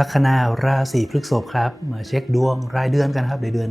ลัคนาราศีพฤษภครับมาเช็คดวงรายเดือนกันครับในเดือน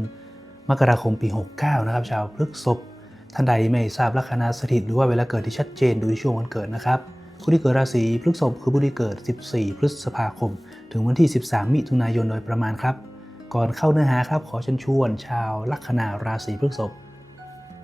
มกราคมปี 69 นะครับ ชาวพฤษภท่านใดไม่ทราบลัคนาสถิตหรือว่าเวลาเกิดที่ชัดเจนดูที่ช่วงวันเกิดนะครับผู้ที่เกิดราศีพฤษภคือผู้ที่เกิด 14 พฤษภาคม ถึงวันที่ 13 มิถุนายนโดยประมาณครับ ก่อนเข้าเนื้อหาครับขอเชิญชวน ชาวลัคนาราศีพฤษภ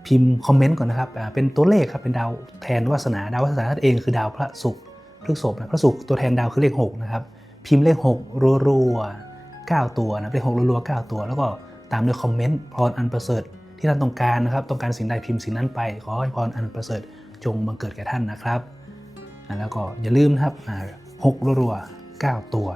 พิมพ์คอมเมนต์ก่อนนะครับเป็นตัวเลขครับเป็นดาวแทนวาสนาดาววาสนานั่นเองคือดาวพระศุกร์พฤษภนะพระศุกร์ตัวแทนดาวคือเลข6นะครับ พิมพ์เลข 6 รัวๆ9ตัวนะเลข 6 รัวๆ9ตัว แล้วก็ตามด้วยคอมเมนต์พรอันประเสริฐ ที่ท่านต้องการนะครับ ต้องการสิ่งใดพิมพ์สิ่งนั้นไป ขอให้พรอันประเสริฐจงบังเกิดแก่ท่านนะครับ แล้วก็อย่าลืมนะครับอ่า6รัวๆ9ตัว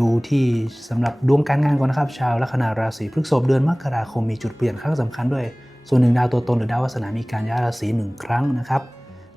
ดูที่สำหรับดวงการงานก่อนนะครับ ชาวลัคนาราศีพฤษภเดือนมกราคมมีจุดเปลี่ยนครั้งสำคัญด้วย ส่วนหนึ่งดาวตัวตนหรือดาววาสนามีการย้ายราศีหนึ่งครั้งนะครับ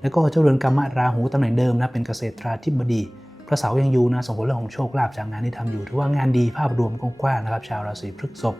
แล้วก็เจ้าเรือนกรรมราหูตำแหน่งเดิมนะเป็นเกษตราธิบดี พระเสาร์ยังอยู่นะส่งผลเรื่องของโชคลาภจากงานที่ทำอยู่ถือว่างานดีภาพรวมกว้างๆนะครับ ชาวราศีพฤษภ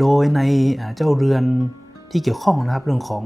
โดยในเจ้าเรือนที่เกี่ยวข้องนะครับเรื่องของ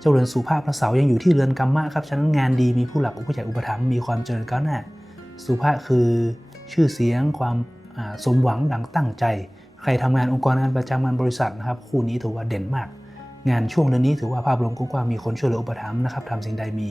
เจ้าเรือนสุภาพพระเสาร์ยังอยู่ที่เรือนกรรมะครับฉะนั้นงานดีมีผู้หลักผู้ใหญ่อุปถัมภ์มีความเจริญก้าวหน้าสุภาพคือชื่อเสียงความสมหวังดังตั้งใจ ใครทำงานองค์กรงานประจำงานบริษัทนะครับคู่นี้ถือว่าเด่นมาก งานช่วงเดือนนี้ถือว่าภาพรวมกว้างๆมีคนช่วยเหลืออุปถัมภ์นะครับทำสิ่งใดมี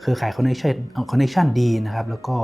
เครือข่ายคอนเนคชั่นคอนเนคชั่นดีนะครับ แล้วก็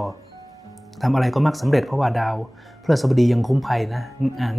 ทำอะไรก็มักสำเร็จเพราะว่าดาวพฤหัสบดียังคุ้มภัยนะ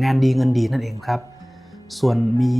งานดีเงินดีนั่นเองครับ ส่วนมี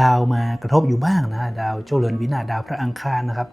ดาวมากระทบอยู่บ้างนะดาวเจ้าเรือนวินาศดาวพระอังคารนะครับ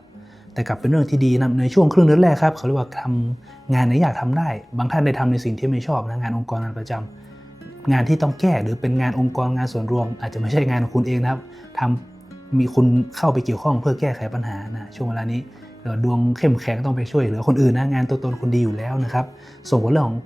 แต่กลับเป็นเรื่องที่ดีนะในช่วงครึ่งเดือนแรกครับเขาเรียกว่าทำงานไหนอยากทำได้ บางท่านได้ทำในสิ่งที่ไม่ชอบนะงานองค์กรงานประจำงานที่ต้องแก้หรือเป็นงานองค์กรงานส่วนรวม อาจจะไม่ใช่งานของคุณเองนะครับทำ มีคุณเข้าไปเกี่ยวข้องเพื่อแก้ไขปัญหานะช่วงเวลานี้เดี๋ยวดวงเข้มแข็งต้องไปช่วยเหลือคนอื่นนะงานตัวตนคุณดีอยู่แล้วนะครับส่งผลเรื่องของ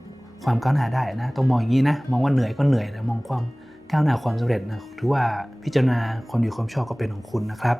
ความก้าวหน้าได้นะต้องมองอย่างนี้นะมองว่าเหนื่อยก็เหนื่อยแต่มองความก้าวหน้าความสำเร็จนะถือว่าพิจารณาความดีความชอบก็เป็นของคุณนะครับ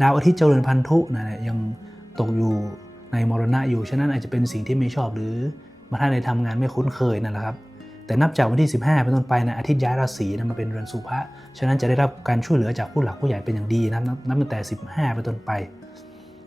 ดาวอาทิตย์เจริญพันธุนะยังตกอยู่ในมรณะอยู่ฉะนั้นอาจจะเป็นสิ่งที่ไม่ชอบหรือบางท่านในทำงานไม่คุ้นเคยนั่นแหละครับ แต่นับจากวันที่ 15 เป็นต้นไปนะอาทิตย์ย้ายราศีนะมาเป็นเรือนสุภะฉะนั้นจะได้รับการช่วยเหลือจากผู้หลักผู้ใหญ่เป็นอย่างดีนะนับนับตั้งแต่ 15 เป็นต้นไป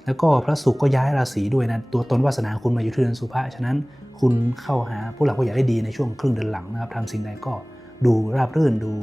แล้วก็พระศุกร์ก็ย้ายราศีด้วยนะตัวตนวาสนาคุณมาอยู่ที่เรือนสุภะฉะนั้นคุณเข้าหาผู้หลักผู้ใหญ่ได้ดีในช่วงครึ่งเดือนหลังนะครับทำสิ่งใดก็ดูราบรื่นดู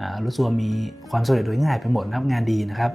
อ่ารู้สึกว่ามีความสำเร็จโดยง่ายไปหมดนะครับงานดีนะครับ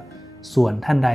ส่วนท่านใด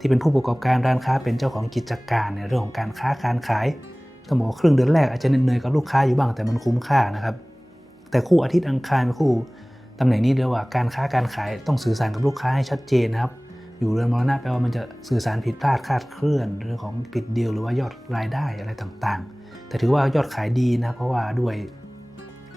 ที่เป็นผู้ประกอบการร้านค้าเป็นเจ้าของกิจการในเรื่องของการค้าการขาย ต้องบอกว่าครึ่งเดือนแรกอาจจะเหนื่อยกับลูกค้าอยู่บ้างแต่มันคุ้มค่านะครับ แต่คู่อาทิตย์อังคารคู่ตำแหน่งนี้เรียกว่าการค้าการขายต้องสื่อสารกับลูกค้าให้ชัดเจนนะครับ อยู่เรือนมรณะแปลว่ามันจะสื่อสารผิดพลาดคาดเคลื่อนเรื่องของปิดเดีลหรือว่ายอดรายได้อะไรต่างๆ แต่ถือว่ายอดขายดีนะเพราะว่าด้วย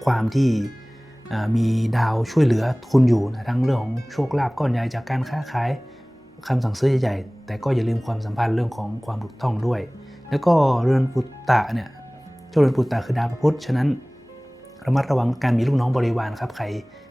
ความที่มีดาวช่วยเหลือคุณอยู่นะทั้งเรื่องของโชคลาภก้อนใหญ่จากการค้าขายคำสั่งซื้อใหญ่ๆแต่ก็อย่าลืมความสัมพันธ์เรื่องของความถูกต้องด้วย แล้วก็เรือนปุตตะเนี่ยเจ้าเรือนปุตตะคือดาวพระพุธฉะนั้นระมัดระวังการมีลูกน้องบริวารครับใคร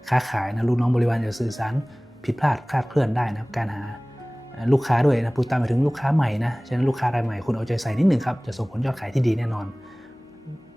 ค้าขายนะลูกน้องบริวารจะสื่อสารผิดพลาดคลาดเคลื่อนได้นะครับการหาลูกค้าด้วยนะปุตตะหมายถึงลูกค้าใหม่นะฉะนั้นลูกค้ารายใหม่คุณเอาใจใส่นิดหนึ่งครับจะส่งผลยอดขายที่ดีแน่นอน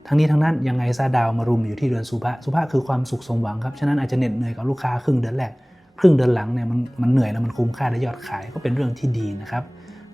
ทั้งนี้ทั้งนั้นยังไงซาดาวมารุมอยู่ที่เรือนสุภะสุภะคือความสุขสมหวังครับฉะนั้นอาจจะเหน็ดเหนื่อยกับลูกค้าครึ่งเดือนแรกครึ่งเดือนหลังเนี่ยมันมันเหนื่อยแล้วมันคุ้มค่าได้ยอดขายก็เป็นเรื่องที่ดีนะครับ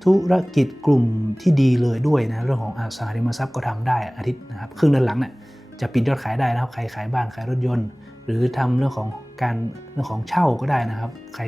ธุรกิจกลุ่มที่ดีเลยด้วยนะเรื่องของอสังหาริมทรัพย์ก็ทำได้อาทิตย์นะครับครึ่งเดือนหลังเนี่ยจะปิดยอดขายได้นะครับ ใครขายบ้านขายรถยนต์ หรือทำเรื่องของการเรื่องของเช่าก็ได้นะครับ ใคร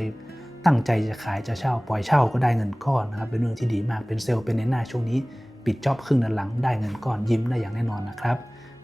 ตั้งใจจะขายจะเช่า ปล่อยเช่าก็ได้เงินก้อนนะครับ เป็นเรื่องที่ดีมากเป็นเซลล์เป็นในหน้าช่วงนี้ ปิดจอบครึ่งเดือนหลังได้เงินก้อนยิ้มได้อย่างแน่นอนนะครับ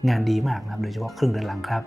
งานดีมากนะครับ โดยเฉพาะครึ่งเดือนหลังครับ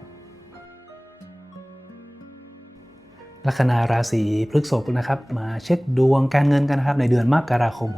ลัคนาราศีพฤษภนะครับ มาเช็คดวงการเงินกันนะครับ ในเดือนมกราคม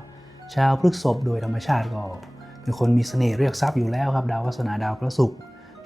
69 ชาวพฤษภโดยธรรมชาติก็เป็นคนมีเสน่ห์เรียกทรัพย์อยู่แล้วครับ ดาววัฒนาดาวพระศุกร์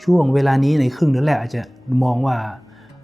ช่วงเวลานี้ในครึ่งเดือนแรกอาจจะมองว่า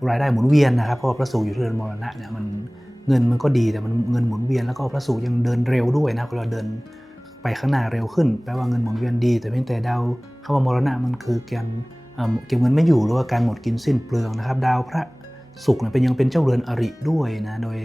รายได้หมุนเวียนนะครับ เพราะว่าพระศุกร์อยู่ที่เรือนมรณะเนี่ยมันเงินมันก็ดีแต่มันเงินหมุนเวียนแล้วก็พระศุกร์ยังเดินเร็วด้วยนะเราเดินไปข้างหน้าเร็วขึ้นแปลว่าเงินหมุนเวียนดี แต่เพียงแต่ดาวเข้ามามรณะมันคือการเก็บเงินไม่อยู่หรือว่าการหมดกินสิ้นเปลืองนะครับ ดาวพระ สุขเนี่ยเป็นยังเป็นเจ้าเรือนอริด้วยนะโดย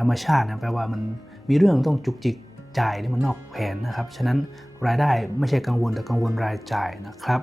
ธรรมชาตินะแปลว่ามันมีเรื่องต้องจุกจิกจ่ายที่มันนอกแผนนะครับ ฉะนั้นรายได้ไม่ใช่กังวลแต่กังวลรายจ่ายนะครับ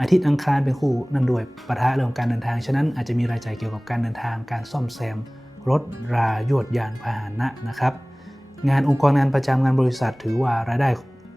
อาทิตย์อังคารเป็นคู่นั่นด้วยปะทะเรื่องการเดินทาง ฉะนั้นอาจจะมีรายจ่ายเกี่ยวกับการเดินทาง การซ่อมแซม รถรายวดยานพาหนะนะครับ งานองค์กรงานประจำงานบริษัท ถือว่ารายได้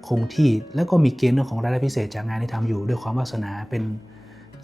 คงที่ แล้วก็มีเกณฑ์เรื่องของรายได้พิเศษจากงานที่ทำอยู่ ด้วยความวาสนาเป็น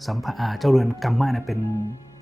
สัมภาเจ้าเรือนกรรมะนะเป็น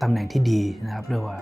ตำแหน่งที่ดีนะครับเรียกว่า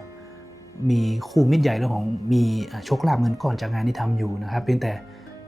มีคู่มิตรใหญ่เรื่องของมีโชคลาภเงินก้อนจากงานที่ทำอยู่นะครับ เพียงแต่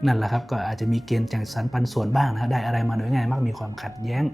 นั่นแหละครับก็อาจจะมีเกณฑ์จัดสรรปันส่วนบ้างนะได้อะไรมาโดยง่ายมักมีความขัดแย้ง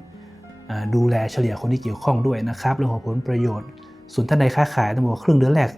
ดูแลเฉลี่ยคนที่เกี่ยวข้องด้วยนะครับเรื่องของผลประโยชน์ ส่วนท่านใดค้าขายต้องบอกครึ่งเดือนแรก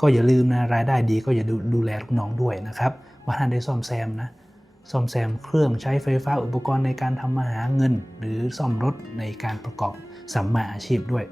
ก็อย่าลืมนะรายได้ดีก็อย่าดูดูแลลูกน้องด้วยนะครับว่าท่านได้ซ่อมแซมนะซ่อมแซมเครื่องใช้ไฟฟ้าอุปกรณ์ในการทำมาหาเงิน หรือซ่อมรถในการประกอบสัมมาอาชีพด้วย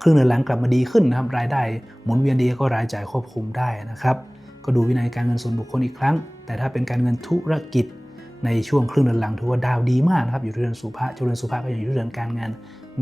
ครึ่งเดือนหลังกลับมาดีขึ้นนะครับรายได้หมุนเวียนดีก็รายจ่ายควบคุมได้นะครับก็ดูวินัยการเงินส่วนบุคคลอีกครั้ง แต่ถ้าเป็นการเงินธุรกิจ ในช่วงครึ่งเดือนหลังถือว่าดาวดีมากนะครับอยู่ที่เรือนสุภาเจริญสุภาก็ยังอยู่ที่เรือนการงาน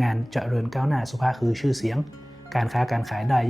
งานเจริญก้าวหน้าสุภาคือชื่อเสียง การค้าการขายได้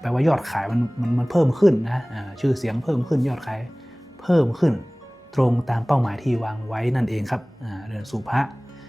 แปลว่ายอดขายมันมันมันเพิ่มขึ้นนะชื่อเสียงเพิ่มขึ้นยอดขายเพิ่มขึ้น ตรงตามเป้าหมายที่วางไว้นั่นเองครับเรือนสุภะ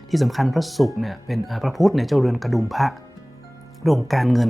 ที่สำคัญพระศุกร์เนี่ยเป็นพระพุธเนี่ยเจ้าเรือนกระดุมพระ เรื่องการเงิน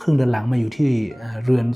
ครึ่งเดือนหลังมาอยู่ที่เรือน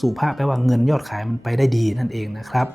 สุภะแปลว่าเงินยอดขายมันไปได้ดีนั่นเองนะครับ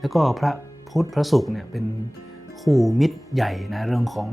แล้วก็พระพุทธพระศุกร์เนี่ยเป็นคู่มิตรใหญ่นะเรื่องของ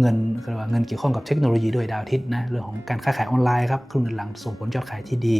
เงินเรียกว่าเงินเกี่ยวข้องกับเทคโนโลยีด้วยดาวอาทิตย์นะเรื่องของการค้าขายออนไลน์ครับครึ่งเดือนหลังส่งผลยอดขายที่ดี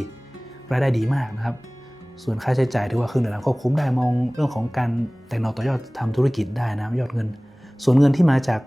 รายได้ดีมากนะครับ ส่วนค่าใช้จ่ายถือว่าครึ่งเดือนหลังควบคุมได้มองเรื่องของการแต่งหนอต่อยอดทำธุรกิจได้นะยอดเงิน ส่วนเงินที่มาจาก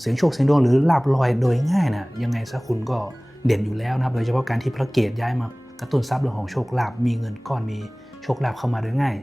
เสียงโชคเสียงดวงหรือลาบลอยโดยง่ายนะยังไงซะคุณก็ เด่นอยู่แล้วนะครับ โดยเฉพาะการที่พระเกตย้ายมากระตุ้นทรัพย์เรื่องของโชคลาภมีเงินก้อนมีโชคลาภเข้ามาโดยง่าย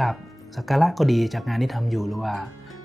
ลาบสักการะก็ดีจากงานที่ทำอยู่หรือว่า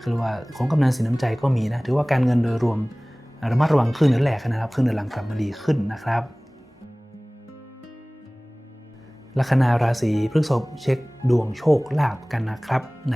คือว่าของกำนันสินน้ำใจก็มีนะถือว่าการเงินโดยรวมระมัดระวังครึ่งเดือนแรกนะครับครึ่งเดือนหลังกลับมาดีขึ้นนะครับลัคนาราศีพฤษภเช็คดวงโชคลาภกันนะครับ ใน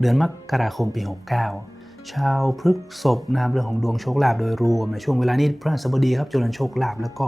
เดือนมกราคมปี 69 ชาวพฤกษภนะครับเรื่องของดวงโชคลาภโดยรวมในช่วงเวลานี้พระราชบดีครับจุลโชคลาภแล้วก็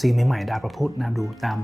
สิ่งใหม่ๆดาวพระพุธนะครับดูตาม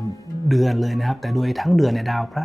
เดือนเลยนะครับ แต่โดยทั้งเดือนเนี่ยดาวพระ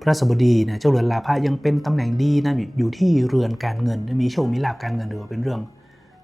พระราชบดีนี่ยเจ้าเรือนลาภะยังเป็นตำแหน่งดีนะอยู่ที่เรือนการเงินมีโชคมีลาภการเงินถือว่าเป็นเรื่อง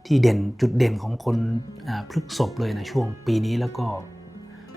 ที่เด่นจุดเด่นของคนพฤกษภเลยในช่วงปีนี้แล้วก็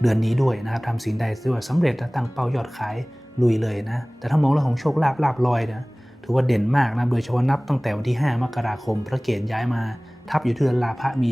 เดือนนี้ด้วยนะครับทำสิ่งใดที่ว่าสำเร็จนะตั้งเป้ายอดขายลุยเลยนะแต่ถ้ามองเรื่องของโชคลาภลาบลอยนะ ถือว่าเด่นมากนะโดยเฉพาะนับตั้งแต่วันที่ 5 มกราคม พระเกศย้ายมา ทับอยู่ที่เรือนลาภะมี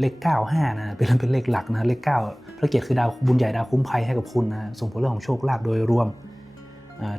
เลข 95 นะเป็นเป็นเลขหลักนะเลข 9 พระเกศคือดาวบุญใหญ่ดาวคุ้มภัยให้กับคุณนะส่งผลเรื่องของโชคลาภโดยรวม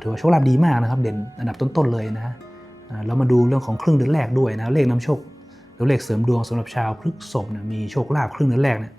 ถือว่าโชคลาภดีมากนะครับ เด่นอันดับต้นๆเลยนะอ่าเรามาดูเรื่องของครึ่งเดือนแรกด้วยนะเลขนำโชคหรือเลขเสริมดวงสำหรับชาวพฤกษภเนี่ยมีโชคลาภครึ่งเดือนแรกเนี่ย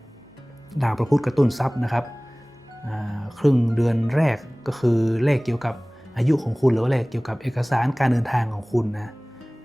ดาวพระพุธกระตุ้นทรัพย์นะครับอ่าครึ่งเดือนแรกก็คือเลขเกี่ยวกับ อายุของคุณหรือว่าเลขเกี่ยวกับเอกสารการเดินทางของคุณนะ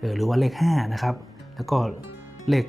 ออหรือว่าเลข5นะครับแล้วก็เลข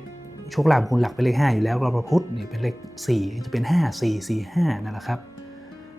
โชคลาภของคุณหลักเป็นเลข 5 อยู่แล้วเราพระพุธนี่เป็นเลข 4 จะเป็น 5 4 4 5นั่นแหละครับ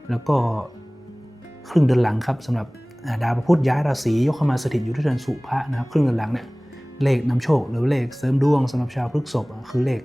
แล้วก็ครึ่งเดือนหลังครับสำหรับดาวพระพุธย้ายราศียกเข้ามาสถิตอยู่ที่เดือนสุภะนะครับ ครึ่งเดือนหลังเนี่ยเลขนำโชค หรือเลขเสริมดวงสำหรับชาวพฤกษภคือเลข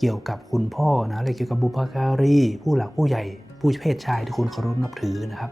เกี่ยวกับคุณพ่อนะเลขเกี่ยวกับบุพการีผู้หลักผู้ใหญ่ ผู้เพศชายที่คุณเคารพนับถือนะครับ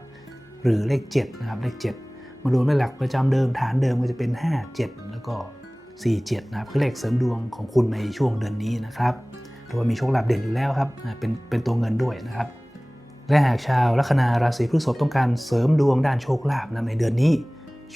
หรือเลข7นะครับเลข 7 มารวมด้วยหลักประจำเดิมฐานเดิมก็จะเป็น 5 7 แล้วก็ 4 7 นะครับคือเลขเสริมดวงของคุณในช่วงเดือนนี้นะครับถือว่ามีโชคลาภเด่นอยู่แล้วครับอ่าเป็นเป็นตัวเงินด้วยนะครับ และหากชาวลัคนาราศีพฤษภต้องการเสริมดวงด้านโชคลาภนะในเดือนนี้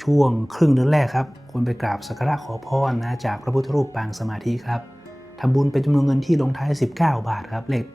ช่วงครึ่งเดือนแรกครับควรไปกราบสักการะขอพรนะจากพระพุทธรูปปางสมาธิครับทำบุญเป็นจำนวนเงินที่ลงท้าย 19 บาทครับเลข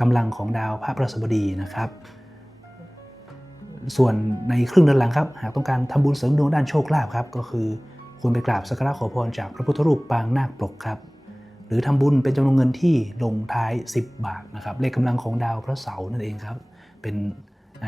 กำลังของดาวพระประสบดีนะครับ ส่วนในครึ่งเดือนหลังครับ หากต้องการทำบุญเสริมดวงด้านโชคลาภครับ ก็คือควรไปกราบสักการะขอพรจากพระพุทธรูปปางนาคปลกครับ หรือทำบุญเป็นจำนวนเงินที่ลงท้าย 10 บาทนะครับ เลขกำลังของดาวพระเสาร์นั่นเองครับ เป็น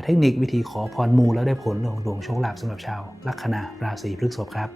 เทคนิควิธีขอพรมูแล้วได้ผลเรื่องของดวงโชคลาภสำหรับชาวลัคนาราศีพฤษภครับ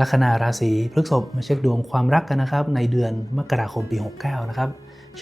ลัคนาราศีพฤษภมาเช็คดวงความรักกันนะครับ ในเดือนมกราคมปี 69 นะครับ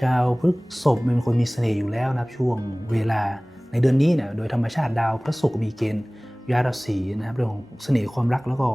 ชาวพฤษภเป็นคนมีเสน่ห์อยู่แล้วนะครับช่วงเวลาในเดือนนี้เนี่ยโดยธรรมชาติดาวพระศุกร์มีเกณฑ์ย้ายราศีนะครับเรื่องของเสน่ห์ความรักแล้วก็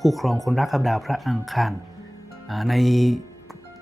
คู่ครองคนรักครับดาวพระอังคารใน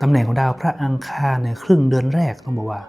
ตำแหน่งของดาวพระอังคารในครึ่งเดือนแรกต้องบอกว่า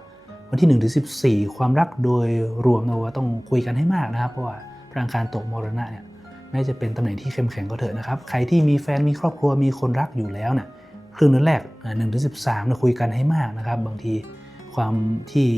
วันที่1ถึง14ความรักโดยรวมเราว่าต้องคุยกันให้มากนะครับ เพราะว่าพระอังคารตกมรณะเนี่ยแม้จะเป็นตำแหน่งที่เข้มแข็งก็เถอะนะครับ ใครที่มีแฟนมีครอบครัวมีคนรักอยู่แล้วเนี่ย ครึ่งเดือนแรกหนึ่งถึงสิบสามเราคุยกันให้มากนะครับ บางทีความที่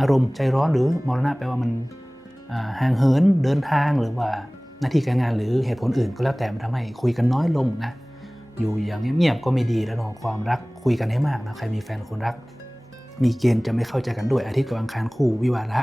อารมณ์ใจร้อนหรือมรณะแปลว่ามันห่างเหินเดินทางหรือว่าหน้าที่การงานหรือเหตุผลอื่นก็แล้วแต่มันทำให้คุยกันน้อยลงนะอยู่อย่างเงียบๆก็ไม่ดีแล้วนอะความรักคุยกันให้มากนะใครมีแฟนคนรัก มีเกณฑ์จะไม่เข้าใจกันด้วยอาทิตย์กับอังคารคู่วิวาทะ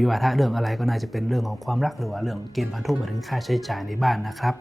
วิวาทะเรื่องอะไรก็น่าจะเป็นเรื่องของความรักหรือว่าเรื่องเกณฑ์พันธุมาถึงค่าใช้จ่ายในบ้านนะครับ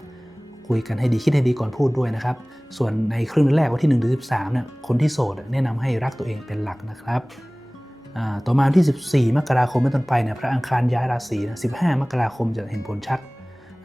คุยกันให้ดีคิดให้ดีก่อนพูดด้วยนะครับ ส่วนในครึ่งแรกวันที่1ถึง13เนี่ยคนที่โสดแนะนำให้รักตัวเองเป็นหลักนะครับต่อมาที่ 14 มกราคมเป็นต้นไปเนี่ยพระอังคารย้ายราศีนะ15 มกราคมจะเห็นผลชัด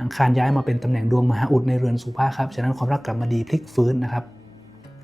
อังคารย้ายมาเป็นตำแหน่งดวงมหาอุดในเรือนสุภาครับ ฉะนั้นความรักกลับมาดีพลิกฟื้นนะครับ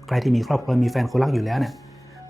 ใครที่มีครอบครัวมีแฟนคนรักอยู่แล้วเนี่ย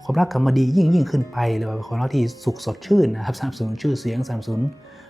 ความรักกลับมาดียิ่งยิ่งขึ้นไปเลยว่าเป็นความรักที่สุขสดชื่นนะครับสนับสนุนชื่อเสียงสนับสนุน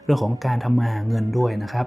เรื่องของการทำมาหาเงินด้วยนะครับ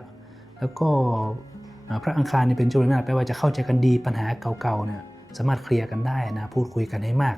แล้วก็ พระอังคารเนี่ยเป็นจุลนาถแปลว่าจะเข้าใจกันดีปัญหาเก่าๆเนี่ยสามารถเคลียร์กันได้นะพูดคุยกันให้มาก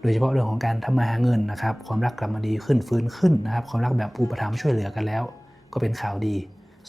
โดยเฉพาะเรื่องของการทำมาหาเงินนะครับ ความรักกลับมาดีขึ้นฟื้นขึ้นนะครับ ความรักแบบอุปถัมภ์ช่วยเหลือกันแล้ว ก็เป็นข่าวดี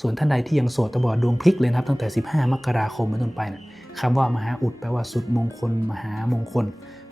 ส่วนท่านใดที่ยังโสดตะบอดดวงพลิกเลยนะครับตั้งแต่ 15 มกราคมเป็นต้นไปนี่ยคำว่ามหาอุดแปลว่าสุดมงคล มหามงคล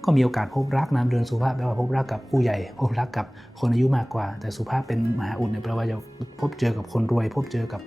ก็มีโอกาสพบรักนะเดือนสุภาพแปลว่าพบรักกับผู้ใหญ่ พบรักกับคนอายุมากกว่า แต่สุภาพเป็นมหาอุดเนี่ยแปลว่าจะพบเจอกับคนรวย พบเจอกับ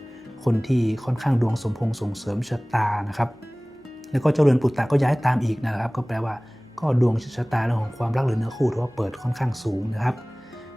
คนที่ค่อนข้างดวงสมพงษ์ส่งเสริมชะตานะครับ แล้วก็เจ้าเรือนปุตตะก็ย้ายตามอีกนะครับ ก็แปลว่าก็ดวงชะตาเรื่องของความรักหรือเนื้อคู่ถือว่าเปิดค่อนข้างสูงนะครับ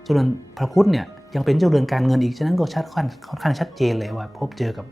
เจ้าเรือนพระพุธเนี่ยยังเป็นเจ้าเรือนการเงินอีกฉะนั้นก็ชัดค่อนค่อนข้างชัดเจนเลยว่า พบเจอกับ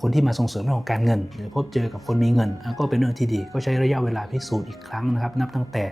คนที่มาส่งเสริมเรื่องของการเงิน หรือพบเจอกับคนมีเงิน ก็เป็นเรื่องที่ดี ก็ใช้ระยะเวลาพิสูจน์อีกครั้งนะครับ นับตั้งแต่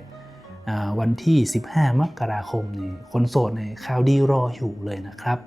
วันที่ 15 มกราคมนี่คนโสดในข่าวดีรออยู่เลยนะครับ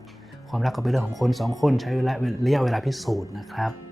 ความรักก็เป็นเรื่องของคนสองคนใช้เวลาระยะเวลาพิสูจน์นะครับ